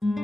From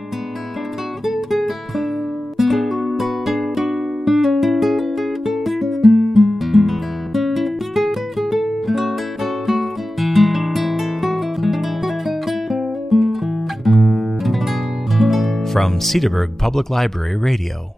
Cedarburg Public Library Radio.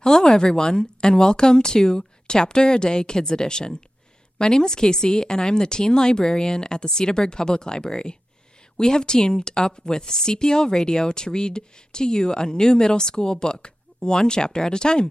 Hello, everyone, and welcome to Chapter a Day Kids Edition. My name is Casey, and I'm the teen librarian at the Cedarburg Public Library. We have teamed up with CPL Radio to read to you a new middle school book, one chapter at a time.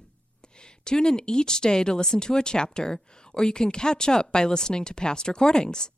Tune in each day to listen to a chapter, or you can catch up by listening to past recordings.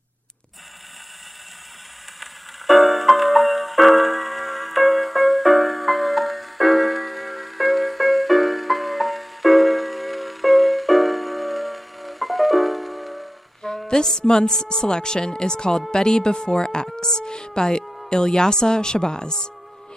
This month's selection is called Betty Before X by Ilyasah Shabazz.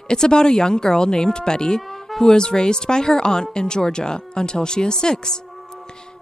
It's about a young girl named Betty who was raised by her aunt in Georgia until she is six.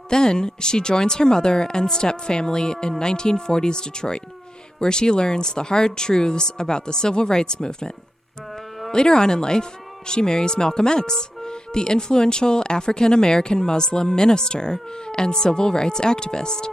Then she joins her mother and step family in 1940s Detroit, where she learns the hard truths about the civil rights movement. Later on in life, she marries Malcolm X, the influential African American Muslim minister and civil rights activist.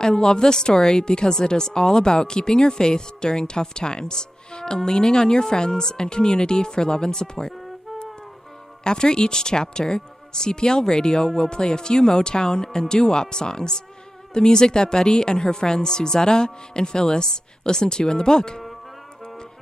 I love this story because it is all about keeping your faith during tough times and leaning on your friends and community for love and support. After each chapter, CPL Radio will play a few Motown and doo wop songs, the music that Betty and her friends Suzetta and Phyllis listen to in the book.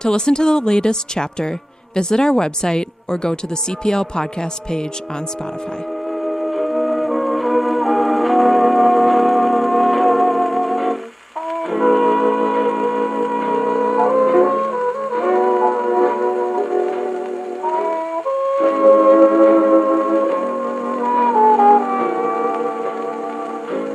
To listen to the latest chapter, visit our website or go to the CPL podcast page on Spotify.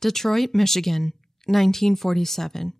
Detroit, Michigan, 1947.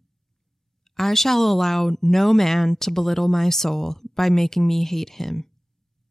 I shall allow no man to belittle my soul by making me hate him.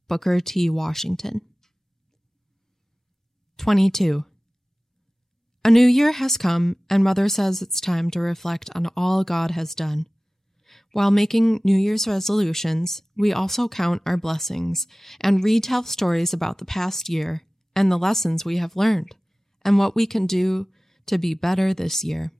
Booker T. Washington. 22. A new year has come, and Mother says it's time to reflect on all God has done. While making New Year's resolutions, we also count our blessings and retell stories about the past year and the lessons we have learned and what we can do to be better this year.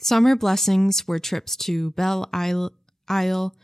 Summer blessings were trips to Belle Isle,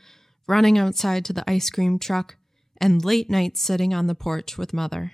running outside to the ice cream truck, and late nights sitting on the porch with mother.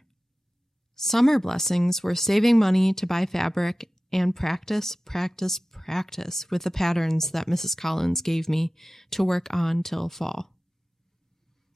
Summer blessings were saving money to buy fabric and practice, practice, practice with the patterns that Mrs. Collins gave me to work on till fall.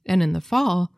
And in the fall,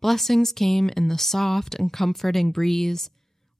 blessings came in the soft and comforting breeze,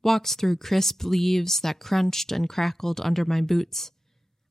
walks through crisp leaves that crunched and crackled under my boots,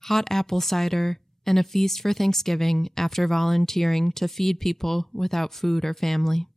hot apple cider, and a feast for Thanksgiving after volunteering to feed people without food or family.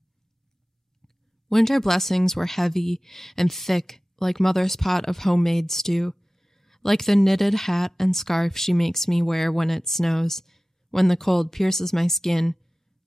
Winter blessings were heavy and thick like mother's pot of homemade stew, like the knitted hat and scarf she makes me wear when it snows, when the cold pierces my skin,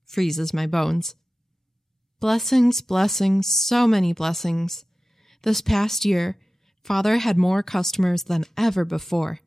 freezes my bones. Blessings, blessings, so many blessings. This past year, Father had more customers than ever before,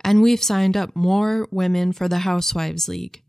and we've signed up more women for the Housewives League.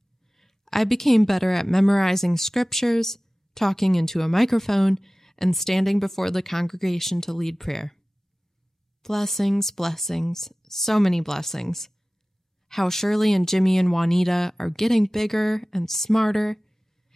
I became better at memorizing scriptures, talking into a microphone, and standing before the congregation to lead prayer. Blessings, blessings, so many blessings. How Shirley and Jimmy and Juanita are getting bigger and smarter.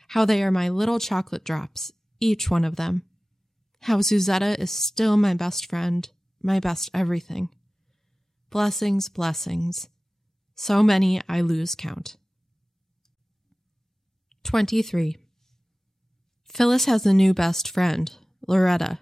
How they are my little chocolate drops, each one of them. How Suzetta is still my best friend, my best everything. Blessings, blessings. So many I lose count. 23. Phyllis has a new best friend, Loretta.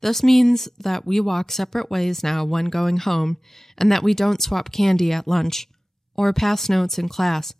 This means that we walk separate ways now when going home, and that we don't swap candy at lunch, or pass notes in class,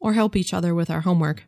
or help each other with our homework.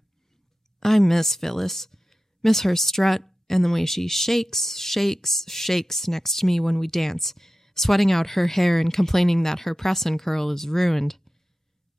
I miss Phyllis, miss her strut and the way she shakes, shakes, shakes next to me when we dance, sweating out her hair and complaining that her press and curl is ruined.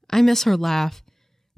I miss her laugh,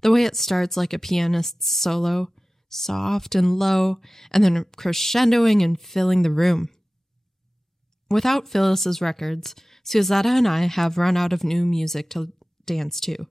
the way it starts like a pianist's solo, soft and low, and then crescendoing and filling the room. Without Phyllis's records, Suzetta and I have run out of new music to dance to.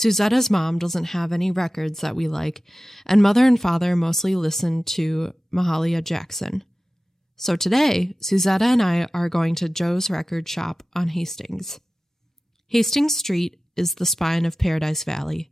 Suzetta's mom doesn't have any records that we like, and mother and father mostly listen to Mahalia Jackson. So today, Suzetta and I are going to Joe's record shop on Hastings. Hastings Street is the spine of Paradise Valley,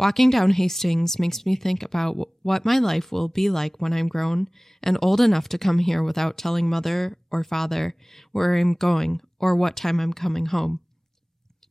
Walking down Hastings makes me think about what my life will be like when I'm grown and old enough to come here without telling mother or father where I'm going or what time I'm coming home.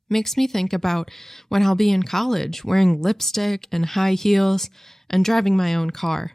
Makes me think about when I'll be in college wearing lipstick and high heels and driving my own car.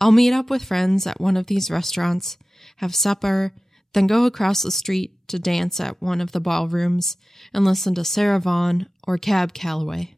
I'll meet up with friends at one of these restaurants, have supper, then go across the street to dance at one of the ballrooms and listen to Sarah Vaughan or Cab Calloway.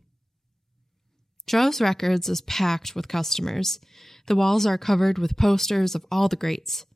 Joe's Records is packed with customers. The walls are covered with posters of all the greats.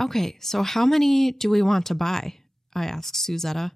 Okay, so how many do we want to buy? I asked Suzetta.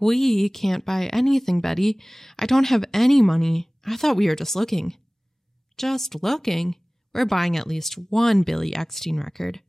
We can't buy anything, Betty. I don't have any money. I thought we were just looking. Just looking? We're buying at least one Billy Eckstine record.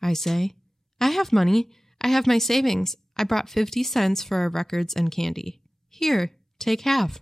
I say, I have money. I have my savings. I brought 50 cents for our records and candy. Here, take half.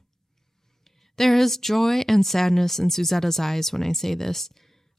There is joy and sadness in Suzetta's eyes when I say this.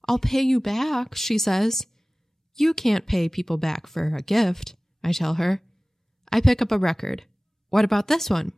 I'll pay you back, she says. You can't pay people back for a gift, I tell her. I pick up a record. What about this one?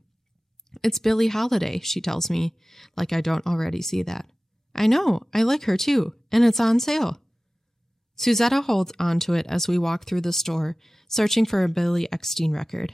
It's Billie Holiday, she tells me, like I don't already see that. I know, I like her too, and it's on sale. Suzetta holds onto it as we walk through the store, searching for a Billy Eckstine record.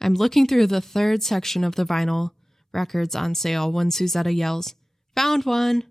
I'm looking through the third section of the vinyl records on sale when Suzetta yells, Found one!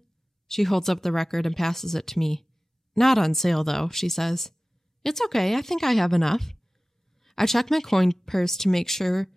She holds up the record and passes it to me. Not on sale, though, she says. It's okay, I think I have enough. I check my coin purse to make sure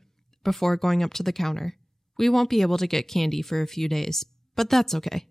before going up to the counter. We won't be able to get candy for a few days, but that's okay.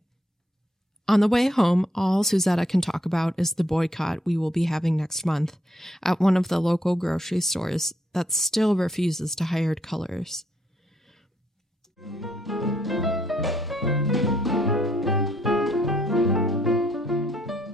On the way home, all Suzetta can talk about is the boycott we will be having next month at one of the local grocery stores that still refuses to hire colors.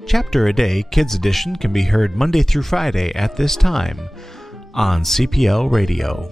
Chapter a Day Kids Edition can be heard Monday through Friday at this time on CPL Radio.